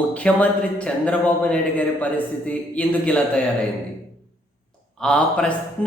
ముఖ్యమంత్రి చంద్రబాబు నాయుడు గారి పరిస్థితి ఎందుకు ఇలా తయారైంది? ఆ ప్రశ్న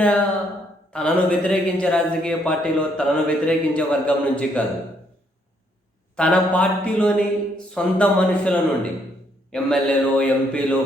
తనను వ్యతిరేకించే రాజకీయ పార్టీలో తనను వ్యతిరేకించే వర్గం నుంచి కాదు. తన పార్టీలోని సొంత మనుషుల నుండి ఎమ్మెల్యేలు ఎంపీలు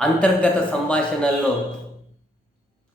అంతర్గత సంభాషణల్లో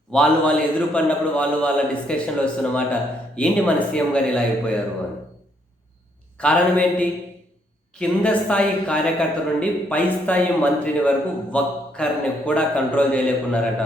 వాళ్ళు వాళ్ళు ఎదురుపడినప్పుడు వాళ్ళు వాళ్ళ డిస్కషన్లో వస్తున్నమాట ఏంటి మన సీఎం గారు ఇలా అయిపోయారు అని. కారణం ఏంటి? కింద స్థాయి కార్యకర్త నుండి పై స్థాయి మంత్రిని వరకు ఒక్కరిని కూడా కంట్రోల్ చేయలేకున్నారట.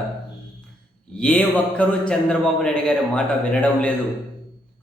ఏ ఒక్కరూ చంద్రబాబు నాయుడు గారి మాట వినడం లేదు.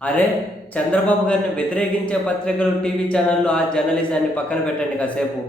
అరే చంద్రబాబు గారిని వ్యతిరేకించే పత్రికలు టీవీ ఛానళ్ళు ఆ జర్నలిజాన్ని పక్కన పెట్టండి కాసేపు.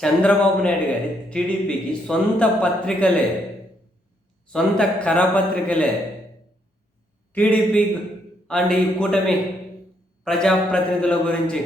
చంద్రబాబు నాయుడు గారి టీడీపీకి సొంత పత్రికలే సొంత కరపత్రికలే టీడీపీ అండ్ ఈ కూటమి ప్రజాప్రతినిధుల గురించి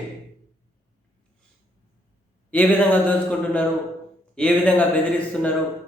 ఏ విధంగా దోచుకుంటున్నారు? ఏ విధంగా బెదిరిస్తున్నారు?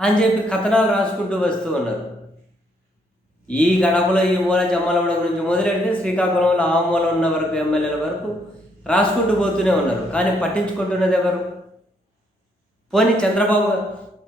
అని చెప్పి కథనాలు రాసుకుంటూ వస్తూ ఉన్నారు. ఈ గడపలో ఈ మూల జమ్మలమడ గురించి మొదలెడితే శ్రీకాకుళంలో ఆ మూల ఉన్న వరకు ఎమ్మెల్యేల వరకు రాసుకుంటూ పోతూనే ఉన్నారు. కానీ పట్టించుకుంటున్నది ఎవరు? పోనీ చంద్రబాబు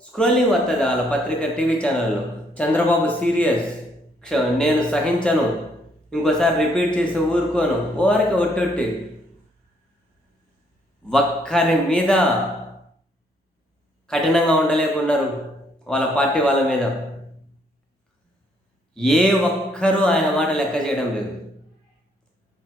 స్క్రోలింగ్ వస్తుంది వాళ్ళ పత్రిక టీవీ ఛానల్లో? చంద్రబాబు సీరియస్. క్ష నేను సహించను. ఇంకోసారి రిపీట్ చేసి ఊరుకోను. ఓరకి ఒట్టొట్టి. ఒక్కరి మీద కఠినంగా ఉండలేకున్నారు వాళ్ళ పార్టీ వాళ్ళ మీద. ఏ ఒక్కరూ ఆయన మాట లెక్క చేయడం లేదు.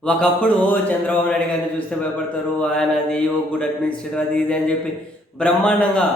ఒకప్పుడు ఓ చంద్రబాబు నాయుడు గారిని చూస్తే భయపడతారు ఆయన అది ఓ గుడ్ అడ్మినిస్ట్రేటర్ అది ఇది అని చెప్పి బ్రహ్మాండంగా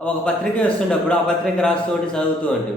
ఒక పత్రిక వస్తుండప్పుడు ఆ పత్రిక రాస్తూ ఉంటే చదువుతూ ఉంటే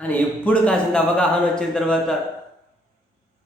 కానీ ఎప్పుడు కాసింత అవగాహన వచ్చిన తర్వాత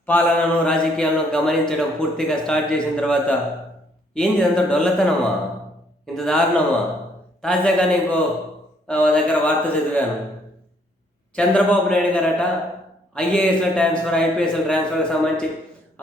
పాలనను రాజకీయాలను గమనించడం పూర్తిగా స్టార్ట్ చేసిన తర్వాత ఏంది అంత డొల్లతనమా? ఇంత దారుణమా? తాజాగా నీకు దగ్గర వార్త చదివాను. చంద్రబాబు నాయుడు గారట ఐఏఎస్ల ట్రాన్స్ఫర్ ఐపీఎస్ల ట్రాన్స్ఫర్కి సంబంధించి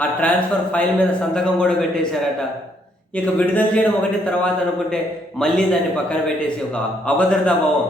ఆ ట్రాన్స్ఫర్ ఫైల్ మీద సంతకం కూడా పెట్టేశారట. ఇక విడుదల చేయడం ఒకటి తర్వాత అనుకుంటే మళ్ళీ దాన్ని పక్కన పెట్టేసి ఒక అభద్రతా భావం.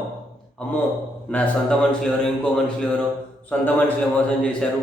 అమ్మో నా సొంత మనుషులు ఎవరు? ఇంకో మనుషులు ఎవరు? సొంత మనుషులు మోసం చేశారు.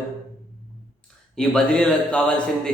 ఈ బదిలీలకు కావాల్సింది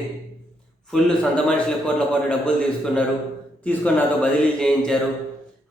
ఫుల్ సొంత మనుషుల కోట్ల కోట్ల డబ్బులు తీసుకున్నారు. తీసుకొని నాతో బదిలీ చేయించారు.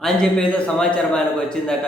అని చెప్పి ఏదో సమాచారం ఆయనకు వచ్చిందట.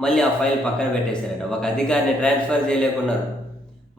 మళ్ళీ ఆ ఫైల్ పక్కన పెట్టేశారట. ఒక అధికారిని ట్రాన్స్ఫర్ చేయలేకున్నారు.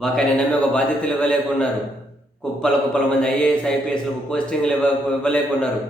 ఒకరిని నమ్మి ఒక బాధ్యతలు ఇవ్వలేకున్నారు. కుప్పల కుప్పల మంది ఐఏఎస్ ఐపీఎస్లకు పోస్టింగ్లు ఇవ్వ ఇవ్వలేకున్నారు.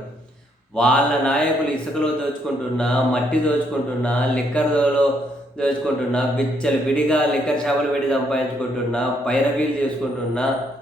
వాళ్ళ నాయకులు ఇసుకలో దోచుకుంటున్నా మట్టి దోచుకుంటున్నా లిక్కర్లో దోచుకుంటున్నా బిచ్చలు విడిగా లిక్కర్ షాపులు పెట్టి సంపాదించుకుంటున్నా పైరవీలు చేసుకుంటున్నా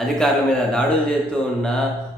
అధికారుల మీద దాడులు చేస్తూ ఉన్నా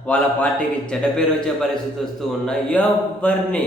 వాళ్ళ పార్టీకి చెడ్డ పేరు వచ్చే పరిస్థితి వస్తూ ఉన్నా ఎవరిని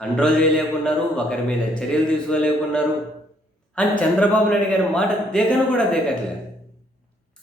కంట్రోల్ చేయలేకున్నారు ఒకరి మీద చర్యలు తీసుకోలేకున్నారు. అని చంద్రబాబు నాయుడు గారి మాట దేకను కూడా దేకట్లేదు.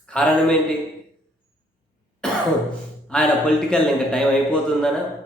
కారణం ఏంటి? ఆయన పొలిటికల్ ఇంకా టైం అయిపోతుందనా?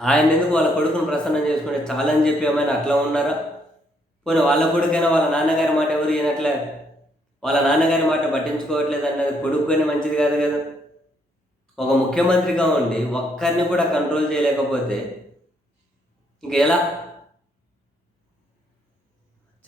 ఆయన ఎందుకు వాళ్ళ కొడుకును ప్రసన్నం చేసుకుంటే చాలని చెప్పి ఏమైనా అట్లా ఉన్నారా? పోనీ వాళ్ళ కొడుకైనా వాళ్ళ నాన్నగారి మాట ఎవరు వినట్లే? వాళ్ళ నాన్నగారి మాట పట్టించుకోవట్లేదు అన్నది కొడుకుని మంచిది కాదు కదా. ఒక ముఖ్యమంత్రిగా ఉండి ఒక్కరిని కూడా కంట్రోల్ చేయలేకపోతే ఇంక ఎలా?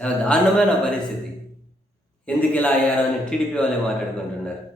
చాలా దారుణమైన పరిస్థితి. ఎందుకు ఇలా అయ్యారో అని టీడీపీ వాళ్ళే మాట్లాడుకుంటున్నారు.